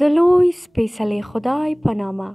د لوی سپېڅلې خدای په نامه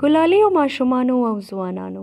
ګلالیو ماشومانو او ځوانانو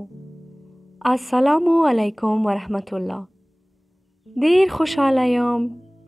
السلام علیکم ورحمت الله دیر خوشحاله یم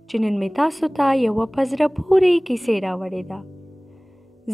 چې نن مې تاسو ته یوه په زړه پورې کیسه راوړې ده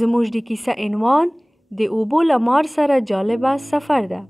زموږ د کیسه عنوان د اوبو له مار سره جالبه سفر ده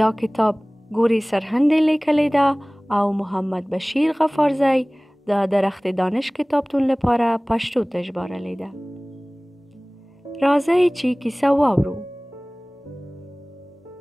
دا کتاب ګورې سرهندې لیکلې ده او محمد بشیر غفارزی د درخت دانش کتابتون لپاره پښتو ته ژبارلې ده راځئ چې کیسه واورو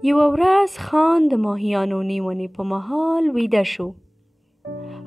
یو ورځ خان د ماهیانو نیونې په مهال ویده شو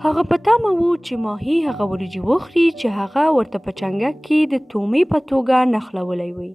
هغه په تمه و چې ماهي هغه وریجې وخوري چې هغه ورته په چنګک کې د تومې په توګه نښلولی وي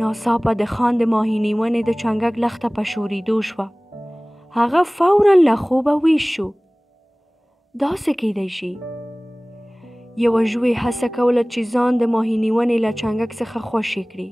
ناڅاپه د خان د ماهي نیونې د چنګک لخته په شوریدو شوه هغه فورا له خوبه ویښ شو داسې کېدای شي یوه ژوې هڅه کوله چې ځان د ماهي نیونې له چنګک څخه خوشې کړي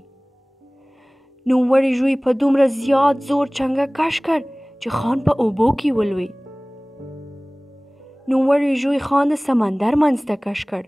نوموړې ژوې په دومره زیات زور چنګک کش کړ چې خان په اوبو کې ولوی نوموړې ژوې خان د سمندر منځته کش کړ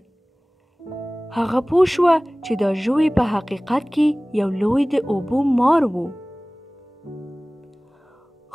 هغه پوه شوه چې دا ژوی په حقیقت کې یو لوی د اوبو مار و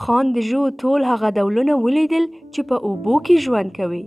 خان د ژو ټول هغه ډولونه ولیدل چې په اوبو کې ژوند کوي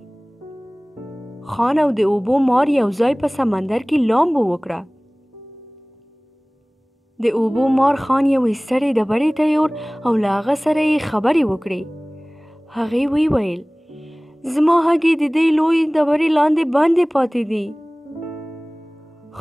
خان او د اوبو مار یو ځای په سمندر کې لامبو وکړه د اوبو مار خان یوې سړې ډبرې ته یور او له هغه سره یې خبرې وکړې هغې وی ویل زما هګې د دې لوی ډبرې لاندې بندې پاتې دي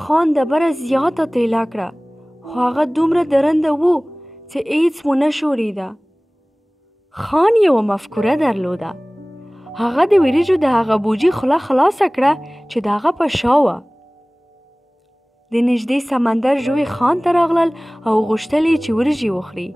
خان ډبره زیاته تیلا کړه خو هغه دومره درنده وو چې هیڅ مو نه شوریده خان یوه مفکوره درلوده هغه د وریجو د هغه بوجي خوله خلاصه کړه چې د هغه په شا وه د نږدې سمندر ژوي خان ته راغلل او غوښتل یې چې وریجې وخوري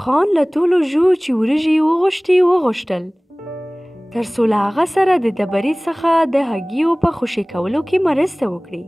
خان له ټولو ژو چې وریجې یې وغوښتې وغوښتل تر څو له هغه سره د دبري څخه د هګیو په خوشې کولو کې مرسته وکړي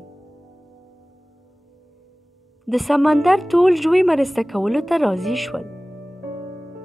د سمندر ټول ژوي مرسته کولو ته راضي شول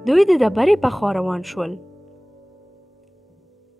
دوی د دبرې په خوا روان شول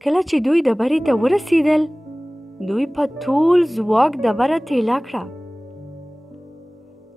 کله چې دوی دبرې ته ورسېدل دوی په ټول ځواک دبره تیلا کړه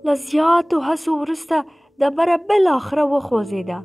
له زیاتو هڅو وروسته ډبره بالاخره وخوځېده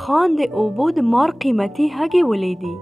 خان د اوبو د مار قیمتي هګې ولیدي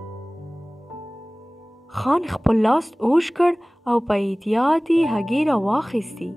خان خپل لاس اوش کړ او په احتیاط یې هګۍ راواخیستې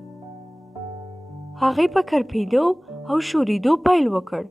هغې په کرپېدو او شوریدو پیل وکړ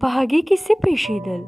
په هګۍ کې څه پېښېدل؟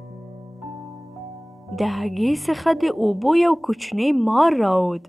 د هګۍ څخه د اوبو یو کوچنی مار راووت.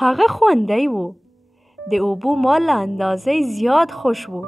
هغه خوندی و. د اوبو مار له اندازې زیات خوش و.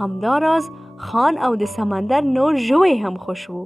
همداراز خان او د سمندر نور ژوی هم خوش وو.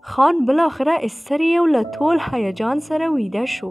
خان بالاخره استری یو له ټول هیجان سره ویده شو.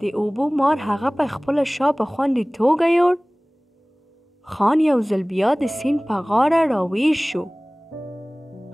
د اوبو مار هغه په خپل شا په خوندي توګه یوړ خان یو ځل بیا د سیند په غاړه راویش شو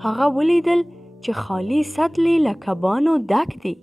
هغه ولیدل چې خالی سطلې له کبانو دک دي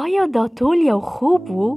آیا دا ټول یو خوب وو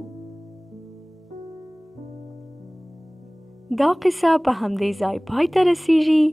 دا قصه په همدې ځای پای ته رسیږي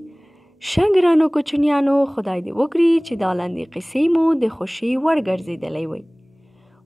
شه ګرانو کوچنیانو خدای دې وکړي چې دا لندې قصې مو د خوشي وړ ګرځېدلی وي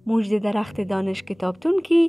موږ د درخت دانش کتابتون کې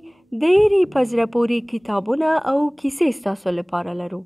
ډېرې په زړه پورې کتابونه او کیسې ستاسو لپاره لرو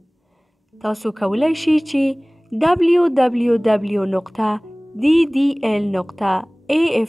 تاسو کولی شئ چې www.ddl.af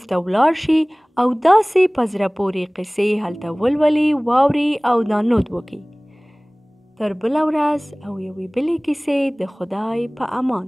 ته ولاړ شئ او داسې په زړه پورې قصې هلته ولولئ واورئ او دانلود وکړئ تر بله ورځ او یوې بلې کیسې د خدای په امان.